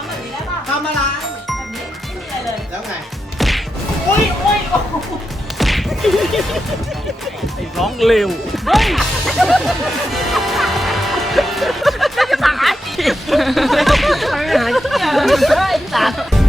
ำแบบนี้ได้ป่ะทำอะไร แบบนี้ไม่มีอะไรเลยแล้วไง อุ้ยอุ้ยโอ้โหไอ้ร้องเร็ว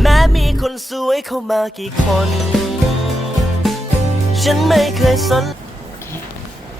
แม้มีคนสวยเข้ามากี่คน ฉันไม่เคยสน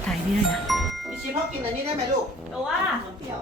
ถ่ายพี่เลยนะ พี่ชินพ่อกินอันนี้ได้ไหมลูก ตัวมันเปรี้ยว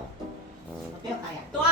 มันเปรี้ยวใครอะตัว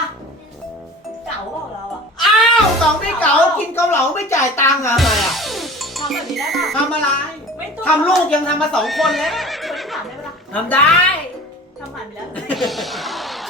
เก๋าบอกเราอะอ้าวสองพี่เก๋ากินเกาเหลาไม่จ่ายตังค์เหรออะไรอะทำแบบนี้ได้ป่ะทำอะไรไม่ต้องทำลูกยังทำมาสองคนแล้วคนที่ถามได้ป่ะทำได้ ทำผ่านไปแล้ว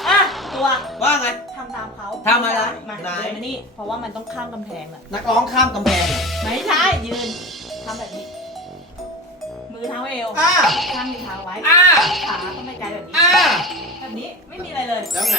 อะตัวว่าไง ทำตามเขาทำอะไรมาไหน เดินมานี่เพราะว่ามันต้องข้ามกำแพงอะนักร้องข้ามกำแพงเหรอไม่ใช่ยืนทำแบบนี้ มือเท้าเอวอ่าข้างมือเท้าไว้อ่าขาก็ไม่ไกลแบบนี้ อ่าแบบนี้ไม่มีอะไรเลย แล้วไง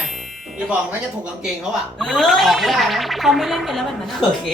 อย่าบอกนะจะถูกกางเกงเขาอะเออออกไม่ได้นะเขาไม่เล่นกันแล้วแบบนั้นอะโอเค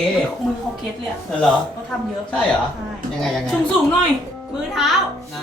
มือเขาเคสเลยอะเหรอ เขาทำเยอะ ใช่เหรอ ใช่ ยังไงยังไงสูงสูงๆหน่อย มือเท้า ไหน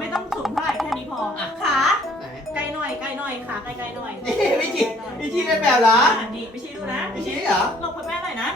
ไม่ต้องสูงเท่าไหร่แค่นี้พออะขาไหนไกลหน่อยไกลหน่อยขาไกลไกลหน่อยนี่พี่ชีพี่ชีเป็นแบบเหรออะดีไปชี้ดูนะพี่ชีเหรอ หลบพ่อแม่หน่อยนะ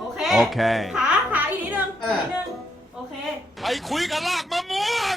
โอเค Okay. ขาขาอีกนิดนึงเออีกอนิดนึง โอเค ไปคุยกับลากมะม่วง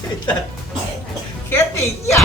เจ็บสัตว์เคสตีเหี้ย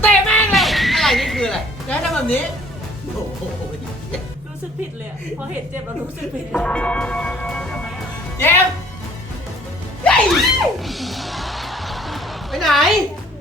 เตะแม่งเลย อะไรนี่คืออะไรแล้วทำแบบนี้ โอ้โหรู้สึกผิดเลยอะพอเห็นเจ็บเรารู้สึกผิดเลยทำไมอะเจ็บเฮ้ยไปไหน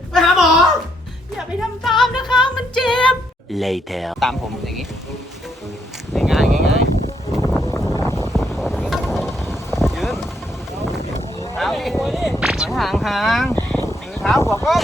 ไปหาหมอ อย่าไปทำตามนะคะ มันเจ็บ later ตามผมอย่างนี้ ง่ายๆง่ายๆยืนเท้าดิห่างห่างๆเท้าหัวก้ม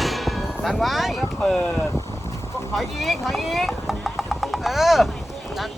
ดันไว้แล้วเปิดถอยอีกถอยอีก เออดัน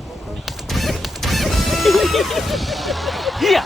เฮีย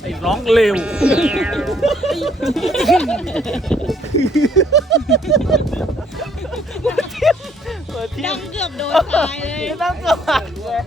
ไอ้ร้องเร็วดังเกือบโดนตายเลยต้องเกือบหักเลย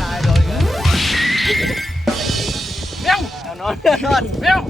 ตายโดนเลยเมี่ยวเอานอนนอนเมี่ยว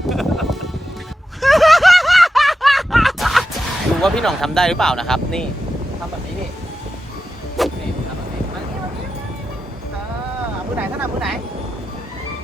ดูว่าพี่หน่องทำได้หรือเปล่านะครับ นี่ทำแบบนี้นี่นี่ทำแบบนี้มานี่มานี่อ่ามือไหนถนัดมือไหน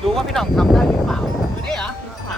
ดูว่าพี่หน่องทำได้หรือเปล่ามือนี้เหรออะ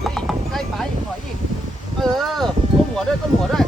เฮ้ยใกล้ไปถอยอีก เออก้มหัวด้วยก้มหัวด้วย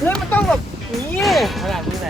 เฮ้ยมันต้องแบบนี้ขนาดมือไหน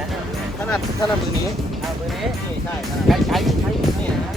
ขนาดขนาดมือนี้อ่ามือนี้นี่ใช่ขนาดใช้ใช้ใช้นี่นะ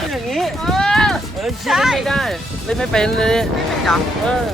เป็นอย่างนี้ เออใช่ไม่ได้ เล่นไม่เป็นเลยไม่เป็นจังเออ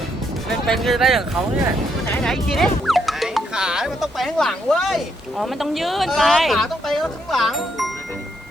เล่นเป็นก็ได้อย่างเขาเนี่ยไหนไหนอีกทีนี้ไหนขา มันต้องไปข้างหลังเว้ย อ๋อ มันต้องยืดเอไปอขาต้องไปข้างหลัง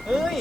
เฮ้ย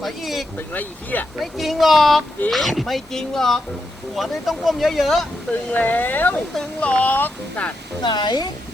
ถอยอีก ตึงอะไรอีกที่อะไม่จริงหรอก จริงไม่จริงหรอก หัวนี่ต้องก้มเยอะตึงแล้วๆไม่ตึงหรอก สัตว์ไหน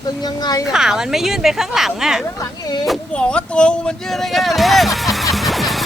ตึงยังไงเนี่ยขามันไม่ยืดไปข้างหลังไหนอะข้างหลังอีกกูบอกว่าตัวกูมันยืดได้แค่นี้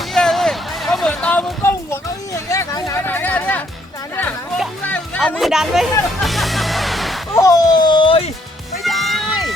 เยี่ยเลยก็เหมือนตอนมึงก้มหัวเก้าอี้อย่างเงี้ยไหนไหนไหนแค่เนี้ยไหนเนี่ยก้มได้แค่เอามือดันไว้ โอ้ยไม่ได้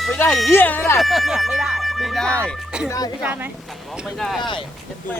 ไม่ได้เฮียนั่นแหละเนี่ยไม่ได้ ไม่ได้ไม่ได้ไม่ได้ไหมร้องไม่ได้ได้ดู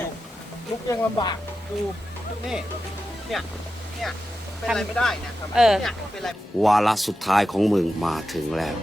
ลุกยังลำบากดูนี่เนี่ยเนี่ยเป็นอะไรไม่ได้เนี่ยเออเนี่ยเป็นอะไรวาระสุดท้ายของมึงมาถึงแล้ว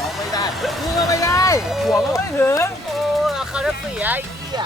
ร้องไม่ได้มือก็ไม่ได้หัวก็ไม่ถึงโอ้เขาจะเสียไอ้เหี้ย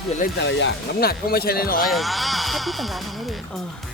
เพื่อนเล่นแต่ละอย่างน้ำหนักก็ไม่ใช่น้อยๆเลยให้พี่สำรานทำให้ดู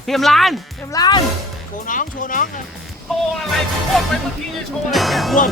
เพียมร้านเต็มร้านโชว์น้องโชว์น้องเลย โชว์อะไรโคตรไปเมื่อกี้จะโชว์อะไรเนี่ยรวม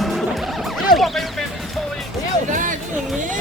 โคตรไปเป็นโชว์อีกเที่ยวได้ที่อย่างนี้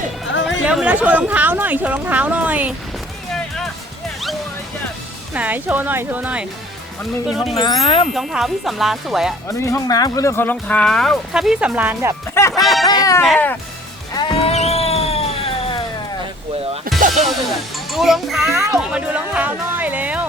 เร็วมาแล้วโชว์รองเท้าหน่อยโชว์รองเท้าหน่อยนี่ไงอะเนี่ยโชว์อะไรเนี่ยไหนโชว์หน่อยโชว์หน่อยมมันไม่ดูมีห้องดิน้รองเท้าพี่สำรานสวยอะำมันไม่มีห้องน้ำก็เรื่องของรองเท้า ถ้าพี่สำรานแบบแม่กลัวเลยวะดูรองเท้า มาดูรองเท้าหน่อยเร็ว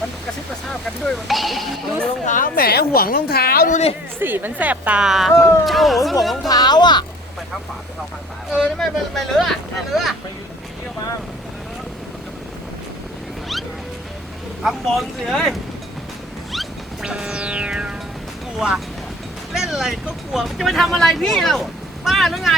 มันกระซิบกระซาบกันด้วยมันดูรองเท้าแหมห่วงรองเท้าดูดิสีมันแสบตาโอ้โหห่วงรองเท้าอะไปทางขวาไปทางข้างซ้ายเออทำไมไม่ไม่เลือะไม่เลือะไปเที่ยวมาทำบอลสิเฮ้ยกลัว เล่นอะไรก็กลัวจะไปทำอะไรพี่เราบ้าหรือไง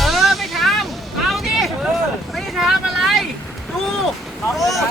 เออไม่ทำเอาดิไม่ทำอะไร ดูโอ้เอ้ย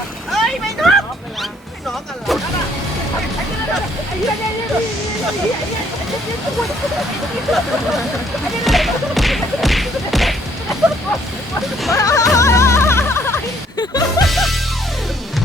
อ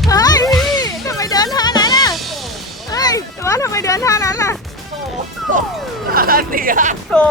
เฮ้ยพี่ทำไมเดินท่านั้นอะเฮ้ยแต่ว่าทำไมเดินท่านั้นล่ะเสียโธ่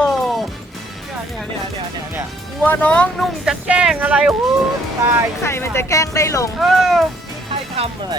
เนี่ยเนี่ยเนี่ยเนี่ยเนี่หัวน้องนุ่มจะแกล้งอะไรโอ้ตายใครมันจะแกล้งได้ลง เออใครทำอะไร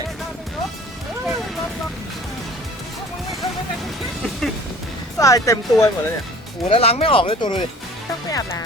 ทรายเต็มตัวหมดเลยเนี่ยโอ้โหแล้วล้างไม่ออกเลยตัวดูดิต้องไปอาบน้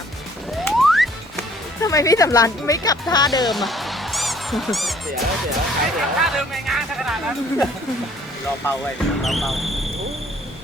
ำทำไมพี่สำรานไม่กลับท่าเดิมอะ เสียแล้วเสียแล้วเสียแล้วถ้าเดิมไงงานขนาดนั้นรอเป่าไว้รอเป่า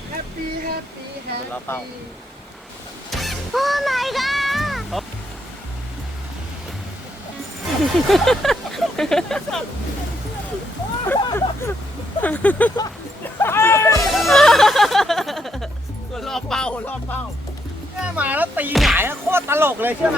แฮปปี้แฮปปี้แฮปรอเป่า โอ้ my god รอเป่ารอเป่าแม่มาแล้วตีหงายอะโคตรตลกเลยใช่ไหม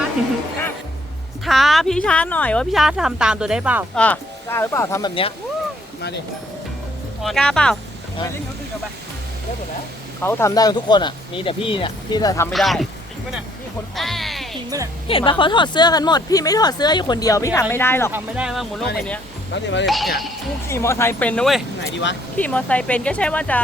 ท้าพี่ชาติหน่อยว่าพี่ชาติทำตามตัวได้เปล่าอะกล้าหรือเปล่าทำแบบเนี้ยมาดิกล้าเปล่าเขาทำได้กันทุกคนอะ มีแต่พี่เนี่ยที่จะทำไม่ได้ เห็นปะเขาถอดเสื้อกันหมด พี่ไม่ถอดเสื้ออยู่คนเดียวพี่ทำไม่ได้หรอกทำไม่ได้บ้างบนโลกใบเนี้ยมาดิมาดิเนี่ยกูขี่มอเตอร์ไซค์เป็นนะเว้ยไหนดีวะขี่มอเตอร์ไซค์เป็นก็ใช่ว่าจะ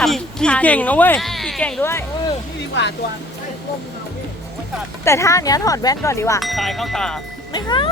ทำขี่ขี่ท่าเก่งนะเว้ยขี่เก่งด้วยพี่ดีกว่าตัวไอ้พวกมึงเอาพี่เอาไว้ตัดแต่ท่าเนี้ยถอดแว่นก่อนดีกว่า ตายเข้าตา ไม่เข้า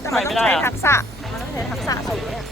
แต่มันต้องใส่ใช้ไม่ได้อะทักษะมันต้องใช้ทักษะสูงเนี่ย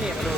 นี่มาดู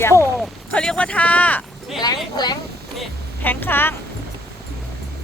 เดี๋ยวเขาเรียกว่าท่านี่แหลงนี่แหลงแทงข้าง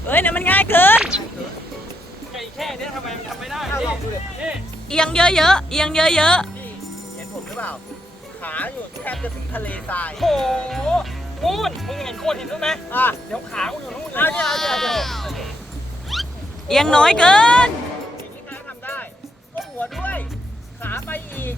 เอ้ยเนี่ยมันง่ายเกิน ไก่แค่เนี้ยทำไมมันทำไม่ได้เอาลนี่องดูดินี่เอียงเยอะๆ เอียงเยอะเห็นผมหรือเปล่า ขาอยู่แทบจะถึงทะเลทรายโอ้โหนู่นมึงเห็นโคตรหินด้วยไหมอะเดี๋ยวขากูอยู่นู่นเลเอายเดี๋ยวเอาเดี๋ยวเอาเดี๋ยวๆ เอียงน้อยเกินอย่างนี้ใครก็ทำได้ ก็หัวด้วย ขาไปอีก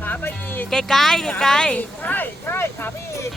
ขาไปอีกไกลๆไกลใช่ใช่ขาไปอีก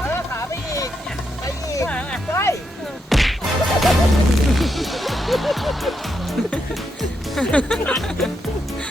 เออขาไปอีกไปอีกใช่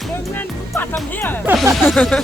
มึงนั่นมึงปัดทำเหี้ย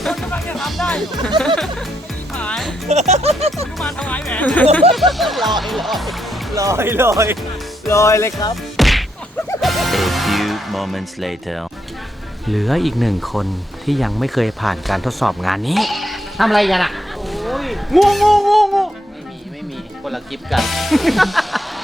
คนกำลังจะทำได้อยู่หายมึงมาทำไมแหมลอยลอยลอยลอยลอยเลยครับ A few moments later เหลืออีกหนึ่งคนที่ยังไม่เคยผ่านการทดสอบงานนี้ทำอะไรกันอะงูงูงูงูไม่มีไม่มีคนละคลิปกัน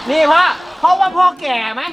นี่พ่อเพราะว่าพ่อแก่ไหม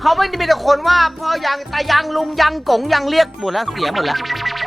เขาไม่ได้มีแต่คนว่าพ่อยังตายังลุงยังกงยังเรียกหมดแล้วเสียหมดแล้ว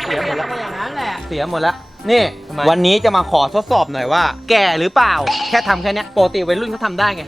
เสียหมดแล้วอย่างนั้นแหละเสียหมดแล้วนี่วันนี้จะมาขอทดสอบหน่อยว่า แก่หรือเปล่า แค่ทำแค่เนี้ยปกติวัยรุ่นเขาทำได้ไง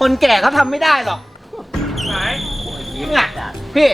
คนแก่เขาทำไม่ได้หรอกไหน เนี่ยพี่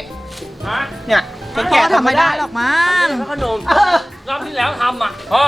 ฮะเนี่ยคนๆแก่ทำไม่ได้หรอกมั้งแล้วขนมเออรอบที่แล้วทำอะพ่อ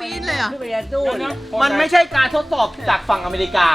ปีนเลยเหรอเดี๋ยวะมันไม่ใช่การทดสอบจากฝั่งอเมริกา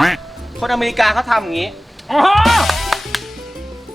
คนอเมริกาเขาทำอย่างนี้ อ๋อ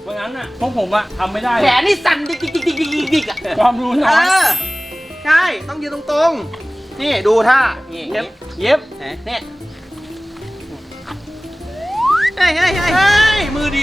วันนั้นน่ะพวกผมอะทำไม่ได้ แขนนี่สั่นดิกดิกดิกดิกดิกดิกอะความรู้น้เออยอใช่ต้องยืนตรงๆ นี่ดูท่านี่เย็บเย็บเนี่ย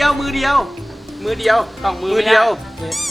ดียวมือเดียว มือเดียวต้องมือมือเดียว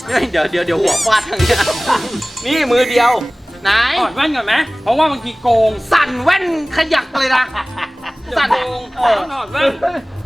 เฮ้ยเดี๋ยวเดี๋ยวเดี๋ยวหัวฟาดทางเนี้ยนี่มือเดียวไหนถอดแว่นก่อนไหมเพราะว่าบางทีโกง สั่นแว่นขยักเลยนะสั่นโกงเออต้องถอดแว่น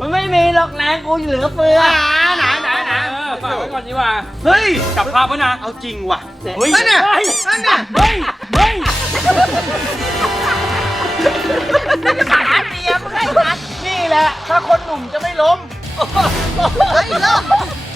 มันไม่มีหรอกแรงกูเหลือเฟือหนาหนาหนาเออฝากไว้ก่อนดีกว่าเฮ้ยจับภาพไว้นะเอาจริงว่ะเฮ้ยนั่นน่ะเฮ้ยนั่นน่ะเฮ้ยเฮ้ยขาเมียมึงให้ขานี่แหละ ถ้าคนหนุ่มจะไม่ล้ม ไอ้ล้ม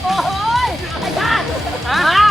โอ้โหไอ้ชาติฮะ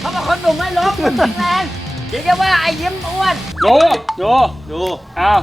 เขาบอกคนหนุ่มไม่ล้มมันแข็งแรงเดี๋ยวจะว่าไอ้ยิ้มอ้วนดูดูดูอ้าว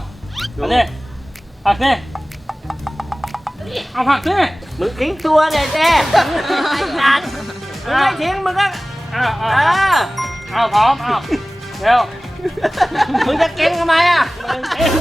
อันนี้ผักนี่เอาผักนี่มึงทิ้งตัวเนี่ยเจ้ไอ้สัตว์มึงไม่ทิ้งมึงก็อ้าวเออ้าวออ้าวพร้อมอ้าวเร็ว มึงจะเก่งทำไมอะเอ็ง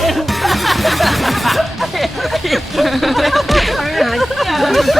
เอ็ง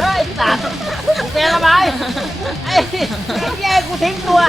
ไอ้สัตว์มึงเก่งทำไมไอ้ไอ้แย่กูทิ้งตัว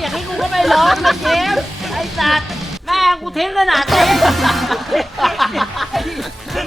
อย่างนี้กูก็ไม่ร้องนะเจมส์ไอ้สัตว์แม่งกูทิ้งขนาดนี้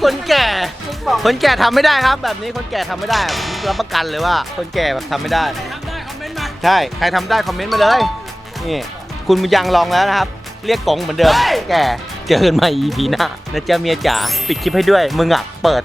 คนแก่ คนแก่ทำไม่ได้ครับ แบบนี้คนแก่ทำไม่ได้ผมรับประกันเลยว่า คนแก่แบบทำไม่ได้ทำได้คอมเมนต์มาใช่ ใครทำได้คอมเมนต์มาเลยนี่ คุณยังลองแล้วนะครับ เรียกกงเหมือนเดิม แกเจอกันใหมา EP หน้านะจ๊ะเมียจ๋าปิดคลิปให้ด้วย มึงอะเปิด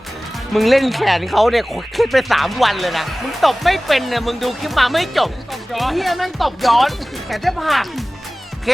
มึงเล่นแขนเขาเนี่ยคิดไป 3 วันเลยนะ มึงตบไม่เป็นเนี่ยมึงดูคลิปมาไม่จบตบย้อนเฮียแม่งตบย้อนแขนจะหักโอเค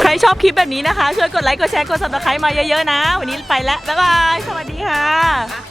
ใครชอบคลิปแบบนี้นะคะ ช่วยกดไลค์ กดแชร์ กด subscribe มาเยอะๆนะ วันนี้ไปแล้ว บ๊ายบาย สวัสดีค่ะ